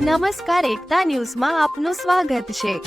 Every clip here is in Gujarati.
નમસ્કાર, એકતા ન્યૂઝમાં આપનું સ્વાગત છે.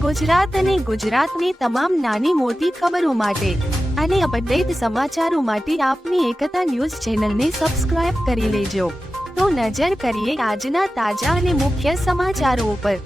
ગુજરાત અને ગુજરાતની તમામ નાની મોટી ખબરો માટે અને અપડેટ સમાચારો માટે આપની એકતા ન્યૂઝ ચેનલને સબસ્ક્રાઇબ કરી લેજો. તો નજર કરીએ આજના તાજા અને મુખ્ય સમાચારો ઉપર.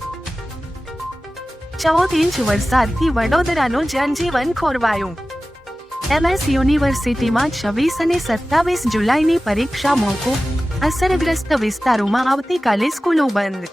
ચૌદ ઇંચ વરસાદથી વડોદરાનું જનજીવન ખોરવાયું. એમએસ યુનિવર્સિટીમાં છવ્વીસ અને સત્તાવીસ જુલાઈની પરીક્ષા મોકૂફ. અસરગ્રસ્ત વિસ્તારોમાં આવતીકાલે સ્કૂલો બંધ.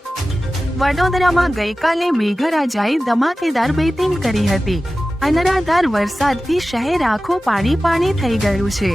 વડોદરામાં ગઈકાલે મેઘરાજાએ ધમાકેદાર બેટિંગ કરી હતી. અનરાધાર વરસાદથી શહેર આખું પાણી પાણી થઈ ગયું છે.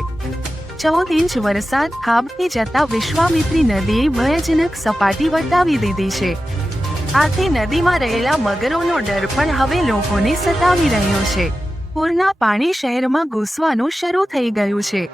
ચૌદ ઇંચ વરસાદ ખાબકી જતા વિશ્વામિત્રી નદીએ ભયજનક સપાટી વટાવી દીધી છે. આથી નદીમાં રહેલા મગરોનો ડર પણ હવે લોકોને સતાવી રહ્યો છે. પૂરના પાણી શહેરમાં ઘૂસવાનું શરૂ થઈ ગયું છે.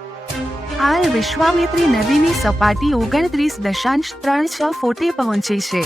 હાલ વિશ્વામિત્રી નદીની સપાટી ઓગણત્રીસ દશાંશ ત્રણ છ ફૂટે પહોંચી છે.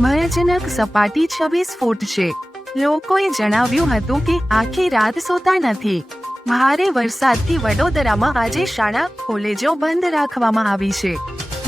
ભયજનક સપાટી છવ્વીસ ફૂટ છે. લોકોએ જણાવ્યું હતું કે આખી રાત સોતા નથી. ભારે વરસાદથી વડોદરામાં આજે શાળા, કોલેજો બંધ રાખવામાં આવી છે.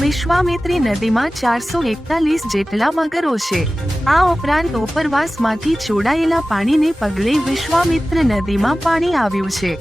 વિશ્વામિત્રી નદીમાં ચારસો એકતાલીસ જેટલા મગરો છે. આ ઉપરાંત ઉપરવાસમાંથી છોડાયેલા પાણીને પગલે વિશ્વામિત્ર નદીમાં પાણી આવ્યું છે.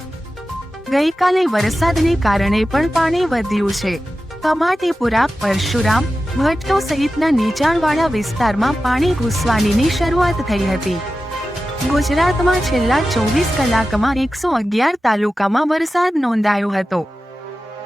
ગઈકાલે વરસાદને કારણે પણ પાણી વધ્યું છે. કમાટીપુરા, પરશુરામ, ભટ્ટો સહિતના નીચાણવાળા વિસ્તારમાં પાણી ઘૂસવાનીની શરૂઆત થઈ હતી. ગુજરાતમાં છેલ્લા ચોવીસ કલાકમાં એકસો અગિયાર તાલુકામાં વરસાદ નોંધાયો હતો.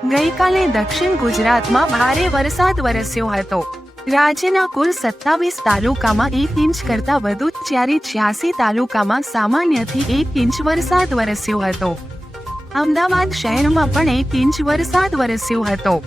ગઈકાલે દક્ષિણ ગુજરાતમાં ભારે વરસાદ વરસ્યો હતો. રાજ્યના કુલ સત્તાવીસ તાલુકામાં એક ઇંચ કરતા વધુ, જ્યારે છ્યાસી તાલુકામાં સામાન્યથી એક ઇંચ વરસાદ વરસ્યો હતો. અમદાવાદ શહેરમાં પણ એક ઇંચ વરસાદ વરસ્યો હતો.